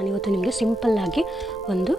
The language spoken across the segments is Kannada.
ನಾನಿವತ್ತು ನಿಮಗೆ ಸಿಂಪಲ್ಲಾಗಿ ಒಂದು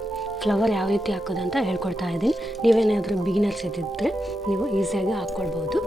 ಫ್ಲವರ್ ಯಾವ ರೀತಿ ಹಾಕೋದು ಅಂತ ಹೇಳ್ಕೊಡ್ತಾ ಇದ್ದೀನಿ. ನೀವೇನಾದರೂ ಬಿಗಿನರ್ಸ್ ಇದ್ದಿದ್ದರೆ ನೀವು ಈಸಿಯಾಗಿ ಹಾಕ್ಕೊಳ್ಬೋದು.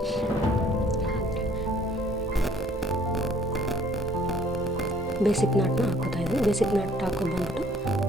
ಬೇಸಿಕ್ ನಾಟ್ನ ಹಾಕೋತಾ ಇದ್ದೀನಿ. ಬೇಸಿಕ್ ನಾಟ್ ಹಾಕೋದು ಬಂದ್ಬಿಟ್ಟು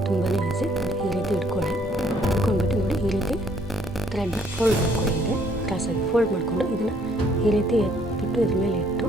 ತುಂಬಾ ಈಸಿ ಈ ರೀತಿ ಇಟ್ಕೊಳ್ಳಿ. ಇಟ್ಕೊಂಡ್ಬಿಟ್ಟು ನೋಡಿ ಈ ರೀತಿ ಥ್ರೆಡ್ನ ಫೋಲ್ಡ್ ಮಾಡ್ಕೊಂಡಿದ್ದೆ. ಕ್ರಾಸಾಗಿ ಫೋಲ್ಡ್ ಮಾಡಿಕೊಂಡು ಇದನ್ನು ಈ ರೀತಿ ಎತ್ಬಿಟ್ಟು ಇದ್ರ ಮೇಲೆ ಇಟ್ಟು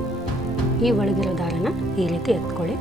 ಈ ಒಳಗಿರೋ ದಾರನ ಈ ರೀತಿ ಎತ್ಕೊಳ್ಳಿ.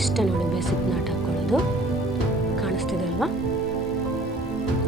ಇಷ್ಟ ನೋಡಿ ಬೇಸಿಕ್ ನಾಟ್ ಹಾಕ್ಕೊಳ್ಳೋದು ಕಾಣಿಸ್ತಿದೆ ಅಲ್ವಾ?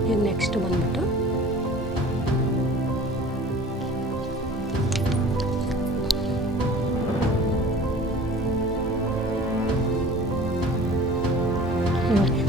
ಈಗ ನೆಕ್ಸ್ಟ್ ಬಂದ್ಬಿಟ್ಟು.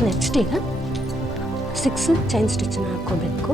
ನೆಕ್ಸ್ಟ್ ಈಗ ಸಿಕ್ಸ್ ಚೈನ್ ಸ್ಟಿಚ್ಚನ್ನ ಹಾಕ್ಕೋಬೇಕು.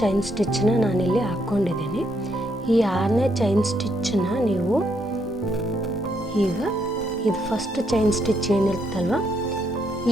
ಚೈನ್ ಸ್ಟಿಚ್ಚನ್ನ ನಾನಿಲ್ಲಿ ಹಾಕ್ಕೊಂಡಿದ್ದೀನಿ. ಈ ಆರನೇ ಚೈನ್ ಸ್ಟಿಚ್ಚನ್ನ ನೀವು ಈಗ ಇದು ಫಸ್ಟ್ ಚೈನ್ ಸ್ಟಿಚ್ ಏನಿರುತ್ತಲ್ವ,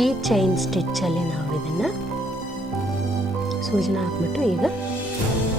ಈ ಚೈನ್ ಸ್ಟಿಚ್ಚಲ್ಲಿ ನಾವು ಇದನ್ನು ಸೂಜಿನ ಹಾಕ್ಬಿಟ್ಟು ಈಗ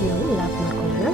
ನಾವು ಲಾಕ್ ಮಾಡ್ಕೊಳ್ಳೋಣ.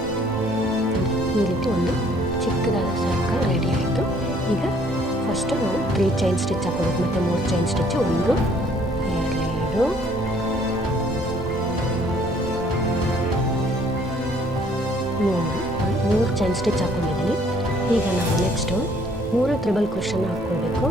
ಈ ರೀತಿ ಒಂದು ಚಿಕ್ಕದಾದ ಸರ್ಕಲ್ ರೆಡಿ ಆಯಿತು. ಈಗ ಫಸ್ಟು ನಾವು ತ್ರೀ ಚೈನ್ ಸ್ಟಿಚ್ ಹಾಕೋಬೇಕು ಮತ್ತು ಮೂರು ಚೈನ್ ಸ್ಟಿಚ್ ಒಂದು, ಎರಡು. ಮೂರು ಮೂರು ಚೈನ್ ಸ್ಟಿಚ್ ಹಾಕ್ಕೊಂಡಿದ್ದೀನಿ ಈಗ ನಾವು ನೆಕ್ಸ್ಟು ಮೂರು ತ್ರಿಬಲ್ ಕುಷನ್ ಹಾಕ್ಕೊಳ್ಬೇಕು.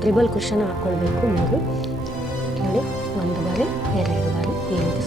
ತ್ರಿಬಲ್ ಕುಷನ್ ಹಾಕ್ಕೊಳ್ಬೇಕು ಮೂರು. ನೋಡಿ, ಒಂದು ಬಾರಿ, ಎರಡು ಬಾರಿ ಈ ರೀತಿ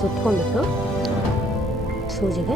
ಸೂಜಿಗೆ.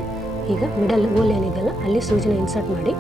ಈಗ ಮಿಡಲ್ ಗೋಲ್ ಏನಿದೆಯಲ್ಲ, ಅಲ್ಲಿ ಸೂಜಿನ ಇನ್ಸರ್ಟ್ ಮಾಡಿ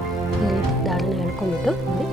ಈ ರೀತಿ ದಾರನ ಎಳ್ಕೊಂಡ್ಬಿಟ್ಟು ನೋಡಿ.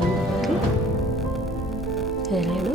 ಒಂದು ಬಾರಿ, ಎರಡು,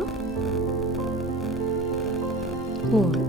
ಮೂರು.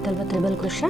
ಆಯ್ತಲ್ವ ತ್ರಿಬಲ್ ಕೃಷ್ಣ?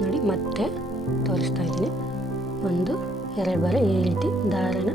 ನೋಡಿ, ಮತ್ತೆ ತೋರಿಸ್ತಾ ಇದ್ದೀನಿ. ಒಂದು, ಎರಡು ಬಾರಿ ಈ ರೀತಿ ದಾರನ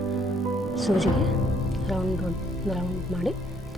ಸೂಜಿಗೆ ರೌಂಡ್ ರೌಂಡ್ ಮಾಡಿ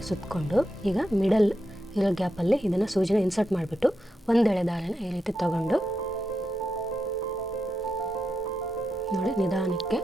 ಸುತ್ತಕೊಂಡು ಈಗ ಮಿಡಲ್ ಇರೋ ಗ್ಯಾಪಲ್ಲಿ ಇದನ್ನು ಸೂಜಿನ ಇನ್ಸರ್ಟ್ ಮಾಡಿಬಿಟ್ಟು ಒಂದೆಳೆ ದಾರನ ಈ ರೀತಿ ತಗೊಂಡು, ನೋಡಿ ನಿಧಾನಕ್ಕೆ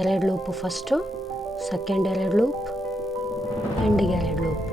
ಎರಡು ಲೂಪು ಫಸ್ಟು ಸೆಕೆಂಡ್ ಎರಡು ಲೂಪ್ ಎಂಡಿಗೆ ಎರಡು ಲೂಪ್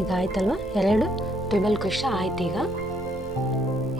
ಈಗ ಆಯ್ತಲ್ವ? ಎರಡು ಟ್ರಿಬಲ್ ಕೃಷ ಆಯ್ತು ಈಗ.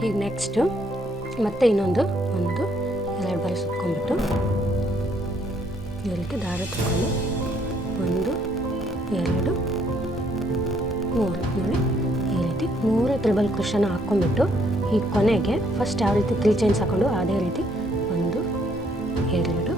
ಈಗ ನೆಕ್ಸ್ಟು ಮತ್ತೆ ಇನ್ನೊಂದು, ಒಂದು, ಎರಡು ಬಾರಿ ಸುತ್ಕೊಂಡ್ಬಿಟ್ಟು ರೀತಿ ದಾರ ತಗೊಂಡು ಒಂದು, ಎರಡು, ಮೂರು. ನೋಡಿ ಈ ರೀತಿ ಮೂರು ತ್ರಿಬಲ್ ಕುಷನ್ ಹಾಕ್ಕೊಂಡ್ಬಿಟ್ಟು ಈ ಕೊನೆಗೆ ಫಸ್ಟ್ ಯಾವ ರೀತಿ ತ್ರೀ ಚೈನ್ಸ್ ಹಾಕೊಂಡು ಅದೇ ರೀತಿ ಒಂದು, ಎರಡು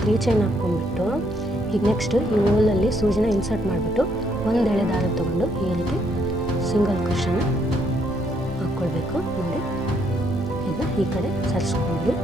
ತ್ರೀ ಚೈನ್ ಹಾಕ್ಕೊಂಡ್ಬಿಟ್ಟು ಈಗ ನೆಕ್ಸ್ಟ್ ಈ ಹೋಲಲ್ಲಿ ಸೂಜಿನ ಇನ್ಸರ್ಟ್ ಮಾಡಿಬಿಟ್ಟು ಒಂದು ಎಳೆ ದಾರ ತೊಗೊಂಡು ಈ ರೀತಿ ಸಿಂಗಲ್ ಕುಷನ್ ಹಾಕ್ಕೊಳ್ಬೇಕು ನೋಡಿ ಇದನ್ನ ಈ ಕಡೆ ಸರಿಸ್ಕೊಂಡು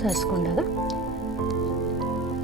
ಸರಿಸ್ಕೊಂಡಾಗ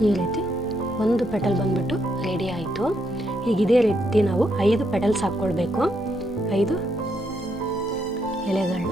ಈ ರೀತಿ ಒಂದು ಪೆಟಲ್ ಬಂದ್ಬಿಟ್ಟು ರೆಡಿ ಆಯಿತು. ಈಗ ಇದೇ ರೀತಿ ನಾವು ಐದು ಪೆಟಲ್ಸ್ ಹಾಕ್ಕೊಳ್ಬೇಕು ಐದು ಎಲೆಗಳನ್ನ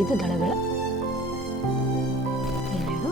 ಐದು ದಳಗಳ. ಎರಡು,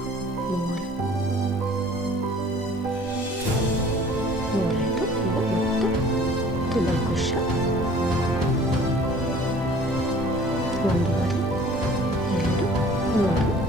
ಮೂರು. ಮೂರೈದು ಮತ್ತು ಮತ್ತೆ ತ್ರಿಬಲ್ ಕುಶ ಒಂದು, ಎರಡು, ಮೂರು.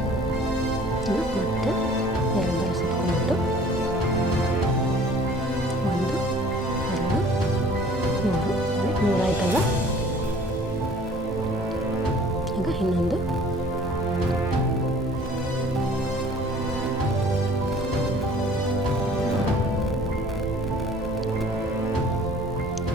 ಮೂರಾಯ್ತಲ್ಲ? ಈಗ ಇನ್ನೊಂದು?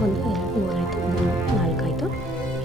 ಒಂದು, ಎರಡು, ಮೂರಾಯಿತು. ನಾಲ್ಕಾಯಿತು.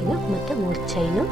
ಈಗ ಮತ್ತೆ ಮೂರು ಚೈನು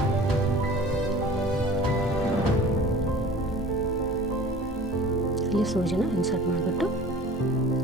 ಅಲ್ಲಿ ಸೂಜಿನ ಇನ್ಸರ್ಟ್ ಮಾಡಿಬಿಟ್ಟು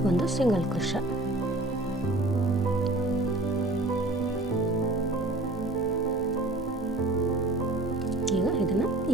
ಒಂದು ಸಿಂಗಲ್ ಕೃಷ.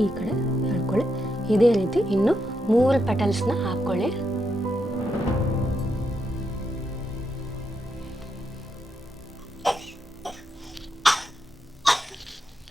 ಈ ಕಡೆ ಹೇಳ್ಕೊಳ್ಳಿ ಇದೇ ರೀತಿ ಇನ್ನು ಮೂರು ಪೆಟಲ್ಸ್ನ ಹಾಕ್ಕೊಳ್ಳಿ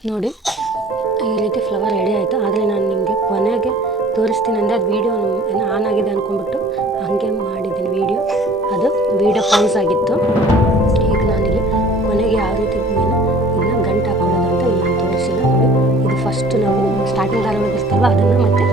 ನೋಡಿ, ಈ ರೀತಿ ಫ್ಲವರ್ ರೆಡಿ ಆಯಿತು. ಆದರೆ ನಾನು ನಿಮಗೆ ಕೊನೆಗೆ ತೋರಿಸ್ತೀನಿ ಅಂದರೆ ಅದು ವೀಡಿಯೋ ಏನೋ ಆನ್ ಆಗಿದೆ ಅಂದ್ಕೊಂಡ್ಬಿಟ್ಟು ಹಾಗೆ ಮಾಡಿದ್ದೀನಿ ವೀಡಿಯೋ ಅದು ವೀಡಿಯೋ ಪೌಸ್ ಆಗಿತ್ತು. ಈಗ ನಾನಿಲ್ಲಿ ಕೊನೆಗೆ ಯಾವ ರೀತಿ ಇದನ್ನ ಗಂಟು ಅಂತ ಇಲ್ಲಿ ತೋರಿಸಿಲ್ಲ. ನೋಡಿ, ಇದು ಫಸ್ಟ್ ನಾವು ಸ್ಟಾರ್ಟಿಂಗ್ ದಾರ ಬಿಡಿಸ್ತಲ್ವ ಅದನ್ನು ಮತ್ತೆ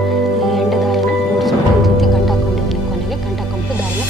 ಎಂಡ ದಾರನ ಕೂಡಿಸ್ಬಿಟ್ಟು ಈ ರೀತಿ ಗಂಟು ಹಾಕ್ಕೊಂಡಿದ್ದೀನಿ ಕೊನೆಗೆ ಗಂಟು ಹಾಕ್ಕೊಂಬಿಟ್ಟು ದಾರನ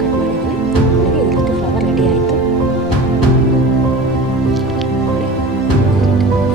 ಕಟ್ ಮಾಡಿದ್ದೀನಿ ಕೊನೆಗೆ ಈ ಫ್ಲವರ್ ರೆಡಿ ಆಯಿತು.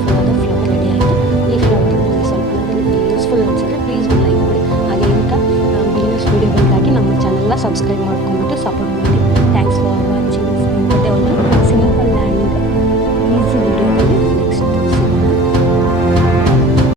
ಫ್ಲವರ್ ಫ್ಲವರ್ ರೆಡಿ ಆಯಿತು. ಈ ಫ್ಲವರ್ ನಿಮಗೆ ಸ್ವಲ್ಪ ಯೂಸ್ಫುಲ್ ಅನಿಸಿದ್ರೆ ಪ್ಲೀಸ್ ಲೈಕ್ ಮಾಡಿ. ಹಾಗೆ ಇಂಥ ಬಿಸ್ನೆಸ್ ವೀಡಿಯೋಗಳಿಗಾಗಿ ನಮ್ಮ ಚಾನಲ್ನ ಸಬ್ಸ್ಕ್ರೈಬ್ ಮಾಡ್ಕೊಂಡ್ಬಿಟ್ಟು ಸಪೋರ್ಟ್ ಮಾಡಿ.